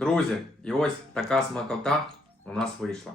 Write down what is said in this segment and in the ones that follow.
Друзі, і ось така смакота у нас вийшла.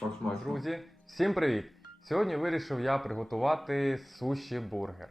Так смачно. Друзі, всім привіт! Сьогодні вирішив я приготувати суші бургер.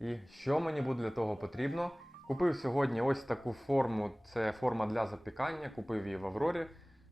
І що мені буде для того потрібно? Купив сьогодні ось таку форму, це форма для запікання, купив її в Аврорі.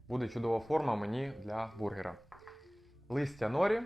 Буде чудова форма мені для бургера. Листя норі,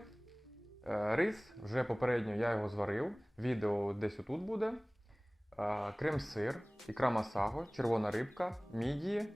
е, рис, вже попередньо я його зварив. Відео десь отут буде. Е, Крем-сир, ікра масаго, червона рибка, мідії,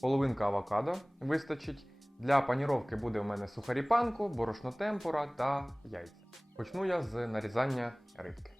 половинка авокадо вистачить. Для паніровки буде у мене сухарі панку, борошно темпура та яйця. Почну я з нарізання рибки.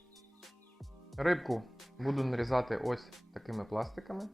Рибку буду нарізати ось такими пластиками.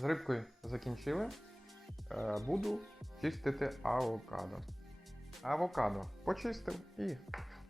З рибкою закінчили. Е, Буду чистити авокадо. Авокадо почистив і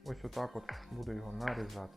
ось отак от буду його нарізати.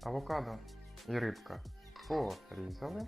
Авокадо і рибка порізали.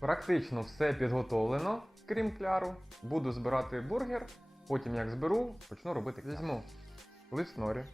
Практично все підготовлено, крім кляру. Буду збирати бургер. Потім, як зберу, почну робити кляр. Візьму лист норі.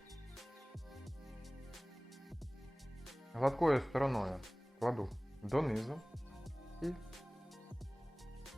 Гладкою стороною кладу донизу і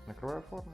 накриваю форму.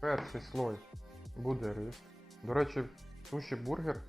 Перший слой буде рис. До речі, суші бургер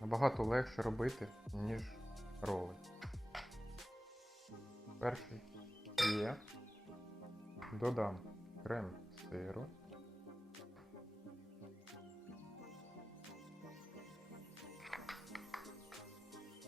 набагато легше робити, ніж роли. Перший є. Додам крем сиру.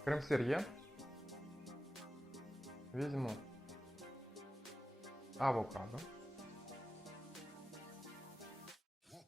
Крем-сир є. Візьму авокадо.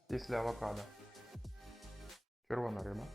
Після авокадо червона риба.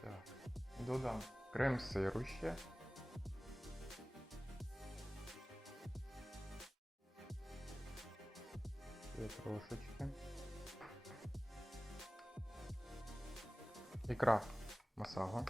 Так. Додам крем сиру ще. Ще трошечки. Ікра масага.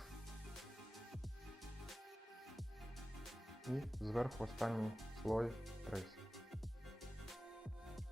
І зверху останній слой рис.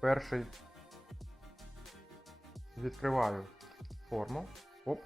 Перший відкриваю форму. Оп.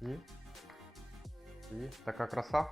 І. І така краса.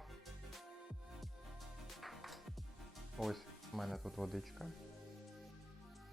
Ось у мене тут водичка.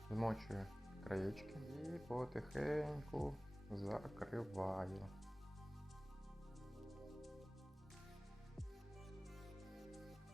Змочую краєчки і потихеньку закриваю.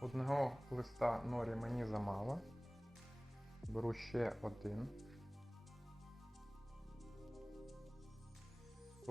Одного листа норі мені замало. Беру ще один.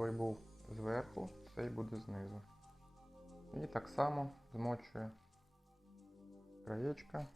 Той був зверху, цей буде знизу. І так само змочую краєчка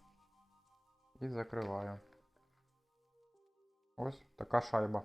і закриваю. Ось така шайба.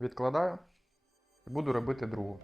Відкладаю і буду робити другу.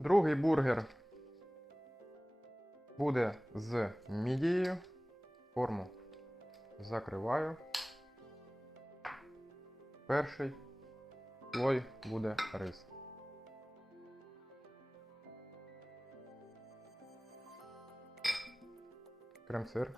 Другий бургер буде з мідією. Форму закриваю. Перший слой буде рис. Крем-сир.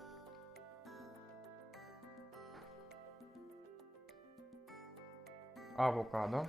Авокадо.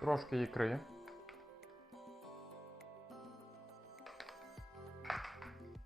Трошки ікри.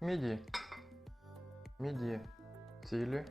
Міді. Міді цілі.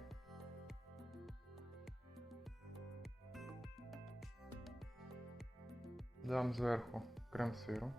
Дам зверху крем сиру.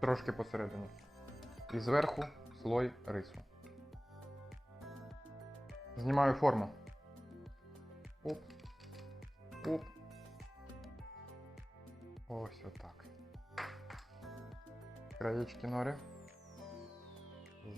Трошки посередині. І зверху слой рису. Знімаю форму. Оп. Оп. Ось отак. Краєчки норі.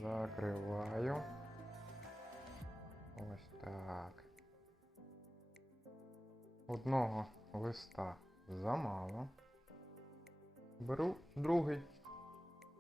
Закриваю. Ось так. Одного листа замало. Беру другий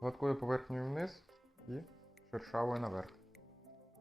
гладкою поверхнею вниз і шершавою наверх.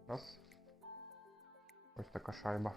Раз. Ось така шайба.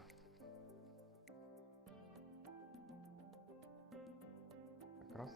Якраз.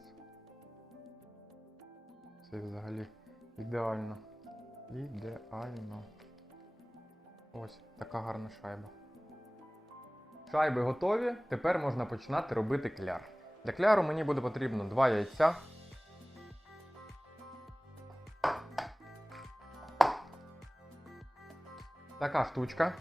Це взагалі Ідеально. Ідеально. Ось така гарна шайба. Шайби готові. Тепер можна починати робити кляр. Для кляру мені буде потрібно 2 яйця. Така штучка.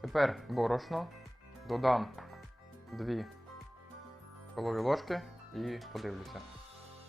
Тепер борошно. Додам 2 столові ложки і подивлюся.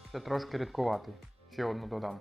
Ще трошки рідкуватий. Ще одну додам.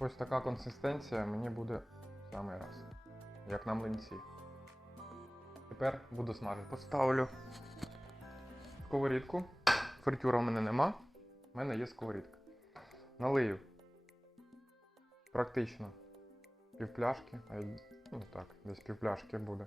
Ось така консистенція мені буде в самий раз. Як на млинці. Тепер буду смажити. Поставлю сковорідку. Фритюра в мене нема. У мене є сковорідка. Налию практично півпляшки, а ну так, десь півпляшки буде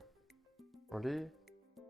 олії.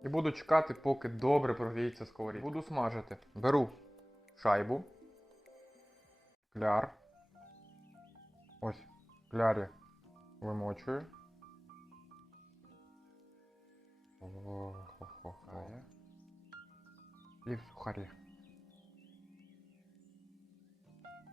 І буду чекати, поки добре прогріється сковорідка. Буду смажити. Беру шайбу, кляр. Ось, клярі вимочую. О-хо-хо-хо. І в сухарі.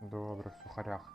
Добре, в сухарях.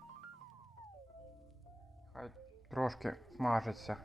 Хай трошки смажиться.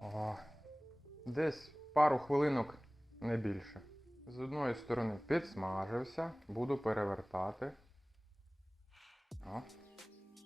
О, десь пару хвилинок не більше. З одної сторони підсмажився, буду перевертати. О,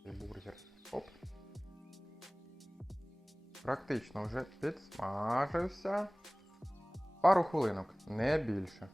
і бургер. Оп. Практично вже підсмажився. Пару хвилинок, не більше.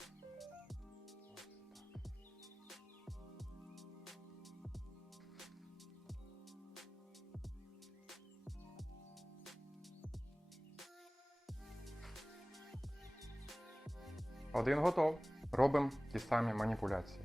Один готов. Робимо ті самі маніпуляції.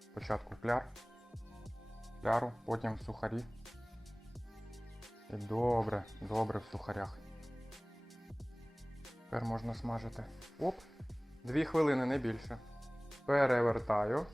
Спочатку кляр, кляру, потім в сухарі. І добре, добре в сухарях. Тепер можна смажити. Оп! Дві хвилини, не більше. Перевертаю.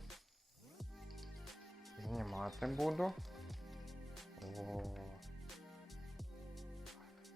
Знімати буду. О.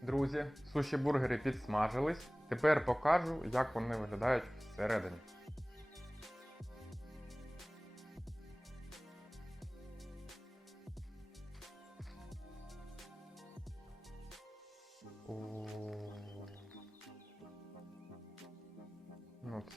Друзі, суші бургери підсмажились. Тепер покажу, як вони виглядають всередині.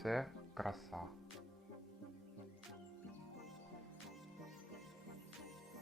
Це краса.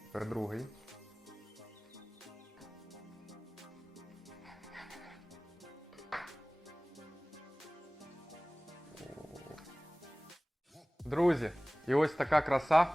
Тепер другий. Друзі, і ось така краса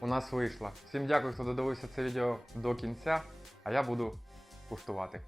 у нас вийшла. Всім дякую, хто додивився це відео до кінця, а я буду куштувати.